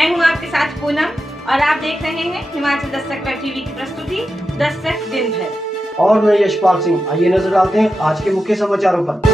मैं हूँ आपके साथ पूनम और आप देख रहे हैं हिमाचल दस्तक पर टीवी की प्रस्तुति दस्तक दिन भर और मैं यशपाल सिंह आइए नज़र डालते हैं आज के मुख्य समाचारों पर।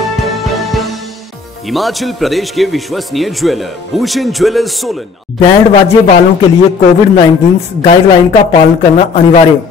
हिमाचल प्रदेश के विश्वसनीय jeweller Bhushan jewellers Solan. Band बाजे वालों के लिए कोविड 19 गाइडलाइन का पालन करना अनिवार्य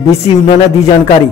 डीसी ऊना ने दी जानकारी।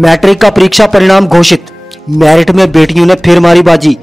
मैट्रिक का परीक्षा परिणाम घोषित मेरिट में बेटियों ने फिर मारी बाजी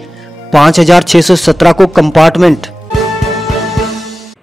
5617 को कंपार्टमेंट।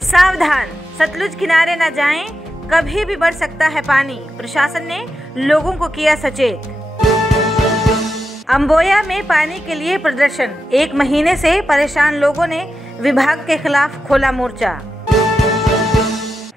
सावधान सतलुज किनारे न जाएँ, कभी भी बढ़ सकता है पानी। प्रशासन ने लोगों को किया सचेत। अम्बोया में पानी के लिए प्रदर्शन। एक महीने से परेशान लोगों ने विभाग के खिलाफ खोला मोर्चा।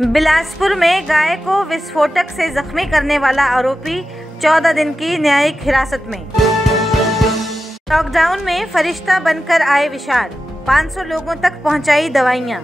बिलासपुर में गाय को विस्फोटक से जख्मी करने वाला आरोपी 14 दिन की न्यायिक हिरासत में। लॉकडाउन में फरिश्ता बनकर आए विशाल। 500 लोगों तक पहुंचाई दवाइयाँ।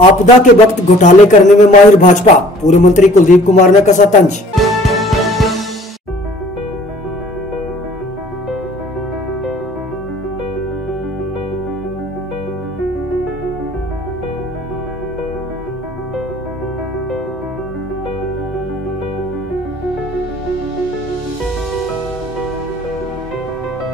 आपदा के वक्त घोटाले करने में माहिर भाजपा। पूर्व मंत्री कुलदीप कुमार ने कसा तंज?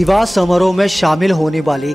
विवाह समारोह में शामिल होने वाले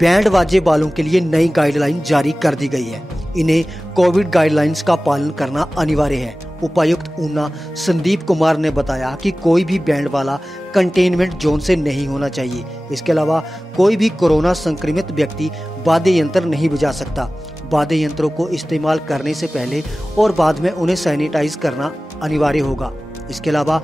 बैंड बाजे वालों के लिए नई गाइडलाइन जारी कर दी गई है। इन्हें कोविड गाइडलाइंस का पालन करना अनिवार्य है। उपायुक्त ऊना संदीप कुमार ने बताया कि कोई भी बैंड वाला कंटेनमेंट जोन से नहीं होना चाहिए। इसके अलावा कोई भी कोरोना संक्रमित व्यक्ति वाद्य यंत्र नहीं बजा सकता। वाद्य यंत्रों को इस्तेमाल करने से पहले और बाद में उन्हें सैनिटाइज करना अनिवार्य होगा। इसके अलावा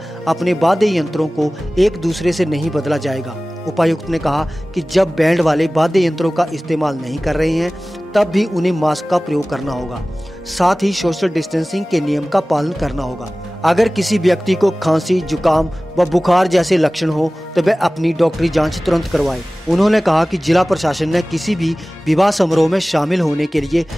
अपने वाद्य यंत्रों को एक दूसरे से नहीं बदला जाएगा। उपायुक्त ने कहा कि जब बैंड वाले वाद्य यंत्रों का इस्तेमाल नहीं कर रहे हैं, तब भी उन्हें मास्क का प्रयोग करना होगा। साथ ही सोशल डिस्टेंसिंग के नियम का पालन करना होगा। अगर किसी व्यक्ति को खांसी, जुकाम व बुखार जैसे लक्षण हो तो वह अपनी डॉक्टरी जाँच तुरंत करवाए। उन्होंने कहा कि जिला प्रशासन ने किसी भी विवाह समारोह में शामिल होने के लिए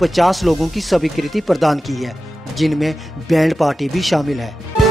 50 लोगों की स्वीकृति प्रदान की है, जिनमें बैंड पार्टी भी शामिल है।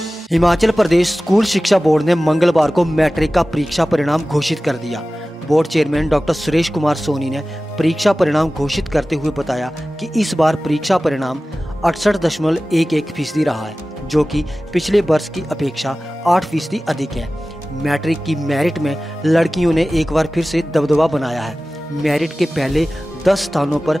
हिमाचल प्रदेश स्कूल शिक्षा बोर्ड ने मंगलवार को मैट्रिक का परीक्षा परिणाम घोषित कर दिया। Board chairman doctor Suresh Kumar Soni ने परीक्षा परिणाम घोषित करते हुए बताया कि इस बार परीक्षा परिणाम अड़सठ दशमलव एक एक फ़ीसदी रहा है, जो कि पिछले वर्ष की अपेक्षा आठ फ़ीसदी अधिक है। मैट्रिक की मेरिट में लड़कियों ने एक बार फिर से दबदबा बनाया है। मेरिट के पहले 10 स्थानों पर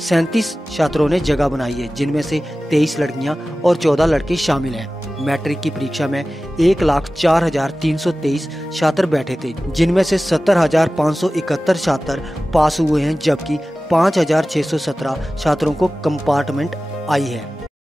सैंतीस छात्रों ने जगह बनाई है, जिनमें से 23 लड़कियाँ और 14 लड़के शामिल हैं। मैट्रिक की परीक्षा में एक लाख चार हज़ार तीन सौ तेईस छात्र बैठे थे, जिनमें से सत्तर हज़ार पाँच सौ इकहत्तर छात्र पास हुए हैं, जबकि पाँच हज़ार छह सौ सत्रह छात्रों को कंपार्टमेंट आई है।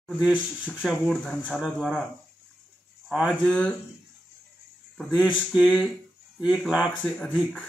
प्रदेश शिक्षा बोर्ड धर्मशाला द्वारा आज प्रदेश के एक लाख से अधिक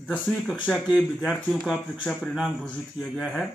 दसवीं कक्षा के विद्यार्थियों का परीक्षा परिणाम घोषित किया गया है।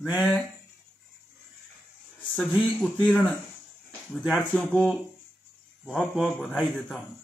मैं सभी उत्तीर्ण विद्यार्थियों को बहुत बहुत बधाई देता हूँ।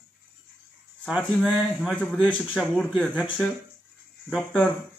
साथ ही मैं हिमाचल प्रदेश शिक्षा बोर्ड के अध्यक्ष डॉक्टर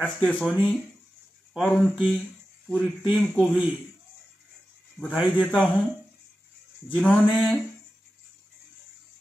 एस के सोनी और उनकी पूरी टीम को भी बधाई देता हूँ, जिन्होंने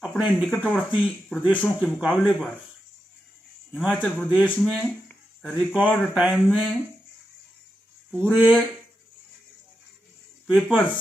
अपने निकटवर्ती प्रदेशों के मुकाबले पर हिमाचल प्रदेश में रिकॉर्ड टाइम में पूरे पेपर्स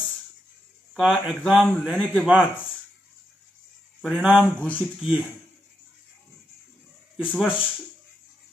का एग्ज़ाम लेने के बाद परिणाम घोषित किए हैं। इस वर्ष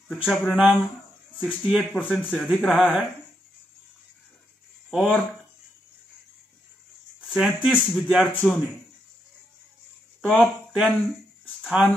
परीक्षा परिणाम 68 परसेंट से अधिक रहा है और सैंतीस विद्यार्थियों ने टॉप टेन स्थान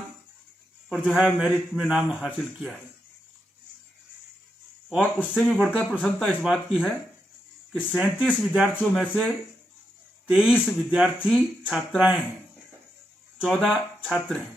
पर जो है मेरिट में नाम हासिल किया है। और उससे भी बढ़कर प्रसन्नता इस बात की है कि सैंतीस विद्यार्थियों में से तेईस विद्यार्थी छात्राएँ हैं चौदह छात्र हैं।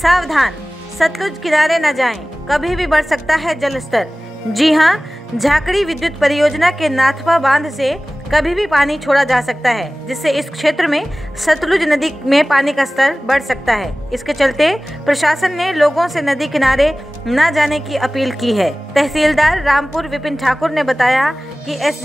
सावधान सतलुज किनारे न जाएँ, कभी भी बढ़ सकता है जल स्तर जी हाँ झाकड़ी विद्युत परियोजना के नाथवा बाँध से कभी भी पानी छोड़ा जा सकता है जिससे इस क्षेत्र में सतलुज नदी में पानी का स्तर बढ़ सकता है। इसके चलते प्रशासन ने लोगों से नदी किनारे न जाने की अपील की है। तहसीलदार रामपुर विपिन ठाकुर ने बताया कि एस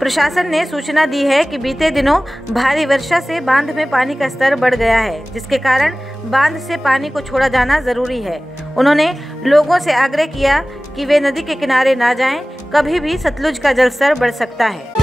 प्रशासन ने सूचना दी है कि बीते दिनों भारी वर्षा से बाँध में पानी का स्तर बढ़ गया है जिसके कारण बाँध से पानी को छोड़ा जाना ज़रूरी है। उन्होंने लोगों से आग्रह किया कि वे नदी के किनारे ना जाएँ, कभी भी सतलुज का जलस्तर बढ़ सकता है।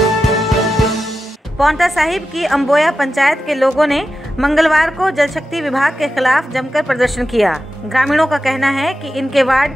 पौंटा साहिब की अम्बोया पंचायत के लोगों ने मंगलवार को जल शक्ति विभाग के खिलाफ जमकर प्रदर्शन किया। ग्रामीणों का कहना है कि इनके वार्ड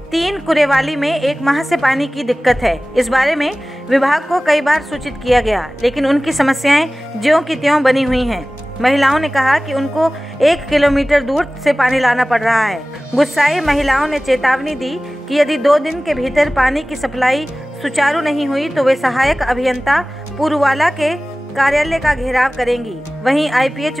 तीन कुरेवाली में एक माह से पानी की दिक्कत है। इस बारे में विभाग को कई बार सूचित किया गया, लेकिन उनकी समस्याएँ ज्यों की त्यों बनी हुई हैं। महिलाओं ने कहा कि उनको एक किलोमीटर दूर से पानी लाना पड़ रहा है। गुस्साई महिलाओं ने चेतावनी दी कि यदि दो दिन के भीतर पानी की सप्लाई सुचारू नहीं हुई तो वे सहायक अभियंता पुरवाला के कार्यालय का घेराव करेंगी। वहीं आईपीएच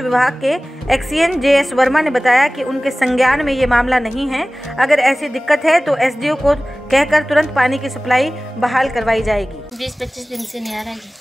विभाग के एक्सीएन जे एस वर्मा ने बताया कि उनके संज्ञान में ये मामला नहीं है। अगर ऐसी दिक्कत है तो एसडीओ को कहकर तुरंत पानी की सप्लाई बहाल करवाई जाएगी। बीस पच्चीस दिन से नहीं आ रहा है।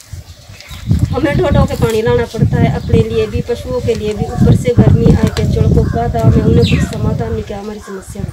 हमें ढो ढो के पानी लाना पड़ता है। अपने लिए भी पशुओं के लिए भी। ऊपर से गर्मी आए के चढ़ को गादा में उन्हें कुछ समाधान नहीं किया। हमारी समस्या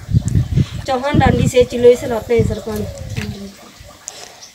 चौहान डांडी से चिलोई से लाते हैं सर पानी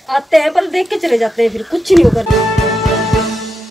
आते हैं पर देख के चले जाते हैं। फिर कुछ नहीं होगा।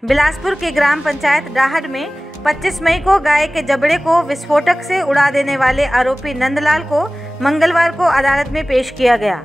बिलासपुर के ग्राम पंचायत डाहड में 25 मई को गाय के जबड़े को विस्फोटक से उड़ा देने वाले आरोपी नंदलाल को मंगलवार को अदालत में पेश किया गया।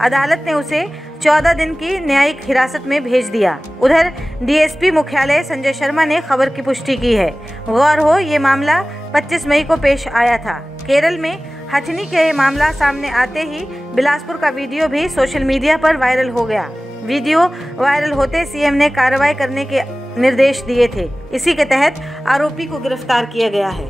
अदालत ने उसे 14 दिन की न्यायिक हिरासत में भेज दिया। उधर डीएसपी मुख्यालय संजय शर्मा ने खबर की पुष्टि की है। गौर हो, ये मामला 25 मई को पेश आया था। केरल में हथनी के मामला सामने आते ही बिलासपुर का वीडियो भी सोशल मीडिया पर वायरल हो गया। वीडियो वायरल होते सीएम ने कार्रवाई करने के निर्देश दिए थे। इसी के तहत आरोपी को गिरफ़्तार किया गया है।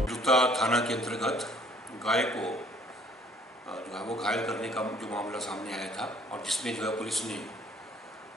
थाना के अंतर्गत गाय को जो है वो घायल करने का जो मामला सामने आया था और जिसमें जो है पुलिस ने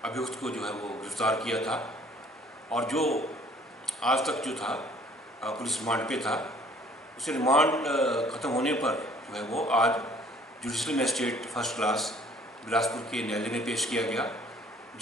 अभियुक्त को जो है वो गिरफ़्तार किया था और जो आज तक जो था पुलिस रिमांड पे था, उसे रिमांड ख़त्म होने पर जो है वो आज judicial magistrate first class Bilaspur के न्यायालय में पेश किया गया।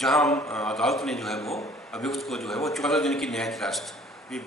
जहाँ अदालत ने जो है वो, अभियुक्त को जो है वो चौदह दिन की न्यायिक हिरासत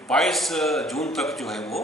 बाईस जून तक जो है वो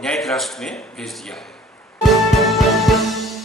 न्यायिक हिरासत में भेज दिया है।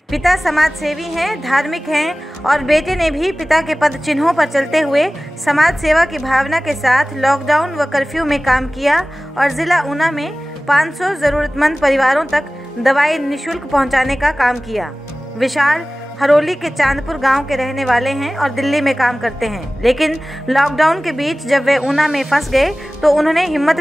पिता समाज सेवी हैं, धार्मिक हैं, और बेटे ने भी पिता के पद चिन्हों पर चलते हुए समाज सेवा की भावना के साथ लॉकडाउन व कर्फ्यू में काम किया और जिला ऊना में 500 जरूरतमंद परिवारों तक दवाई निशुल्क पहुँचाने का काम किया। विशाल हरोली के चांदपुर गाँव के रहने वाले हैं और दिल्ली में काम करते हैं। लेकिन लॉकडाउन के बीच जब वे ऊना में फंस गए तो उन्होंने हिम्मत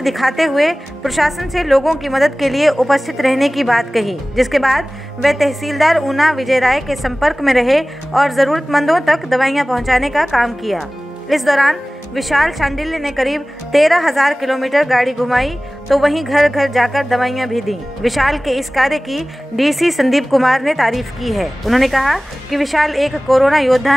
दिखाते हुए प्रशासन से लोगों की मदद के लिए उपस्थित रहने की बात कही, जिसके बाद वे तहसीलदार ऊना विजय राय के संपर्क में रहे और ज़रूरतमंदों तक दवाइयाँ पहुँचाने का काम किया। इस दौरान विशाल शांडिल्य ने करीब तेरह हज़ार किलोमीटर गाड़ी घुमाई तो वहीं घर घर जाकर दवाइयाँ भी दी। विशाल के इस कार्य की डीसी संदीप कुमार ने तारीफ़ की है। उन्होंने कहा कि विशाल एक कोरोना योद्धा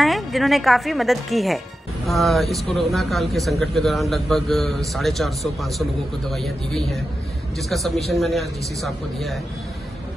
हैं जिन्होंने काफ़ी मदद की है। आ, इस कोरोना काल के संकट के दौरान लगभग साढ़े चार सौ पाँच सौ लोगों को दवाइयाँ दी गई हैं जिसका सबमिशन मैंने आज डीसी साहब को दिया है।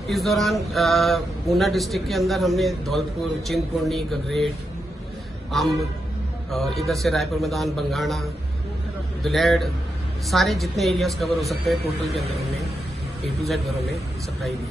इस दौरान ऊना डिस्ट्रिक्ट के अंदर हमने धौलपुर चिंतपूर्णी गगरेट अम्ब और इधर से रायपुर मैदान, बंगाणा, दुलेड, सारे जितने एरियाज़ कवर हो सकते हैं टोटल के अंदर हमने ए टू जेड घरों में सप्लाई दी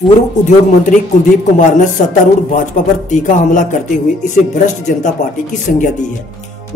पूर्व उद्योग मंत्री कुलदीप कुमार ने सत्तारूढ़ भाजपा पर तीखा हमला करते हुए इसे भ्रष्ट जनता पार्टी की संज्ञा दी है।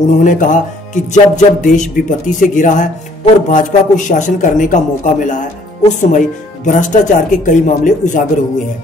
उन्होंने कहा कि जब जब देश विपत्ति से गिरा है और भाजपा को शासन करने का मौका मिला है, उस समय भ्रष्टाचार के कई मामले उजागर हुए हैं।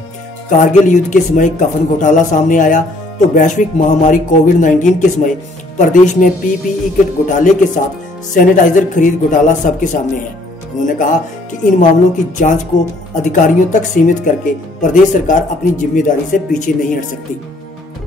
कारगिल युद्ध के समय कफन घोटाला सामने आया तो वैश्विक महामारी कोविड 19 के समय प्रदेश में पीपीई किट घोटाले के साथ सैनिटाइजर खरीद घोटाला सबके सामने है। उन्होंने कहा कि इन मामलों की जाँच को अधिकारियों तक सीमित करके प्रदेश सरकार अपनी ज़िम्मेदारी से पीछे नहीं हट सकती।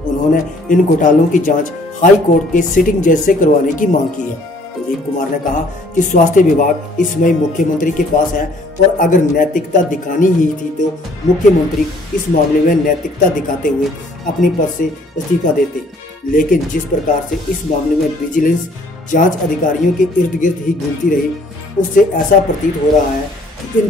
उन्होंने इन घोटालों की जाँच हाई कोर्ट के सिटिंग जज से करवाने की मांग की है। प्रदीप कुमार ने कहा कि स्वास्थ्य विभाग इस समय मुख्यमंत्री के पास है और अगर नैतिकता दिखानी ही थी तो मुख्यमंत्री इस मामले में नैतिकता दिखाते हुए अपने पद से इस्तीफा देते। लेकिन जिस प्रकार से इस मामले में विजिलेंस जाँच अधिकारियों के इर्द गिर्द ही घूमती रही, उससे ऐसा प्रतीत हो रहा है कि इन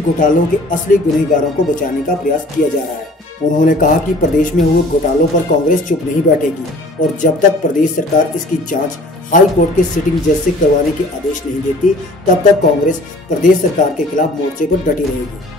घोटालों के असली गुनहगारों को बचाने का प्रयास किया जा रहा है। उन्होंने कहा कि प्रदेश में हुए घोटालों पर कांग्रेस चुप नहीं बैठेगी और जब तक प्रदेश सरकार इसकी जाँच हाई कोर्ट के सिटिंग जज से करवाने के आदेश नहीं देती तब तक कांग्रेस प्रदेश सरकार के खिलाफ मोर्चे पर डटी रहेगी।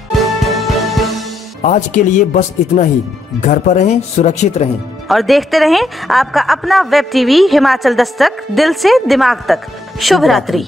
आज के लिए बस इतना ही। घर पर रहें सुरक्षित रहें। और देखते रहें आपका अपना वेब टीवी हिमाचल दस्तक दिल से दिमाग तक। शुभ रात्रि।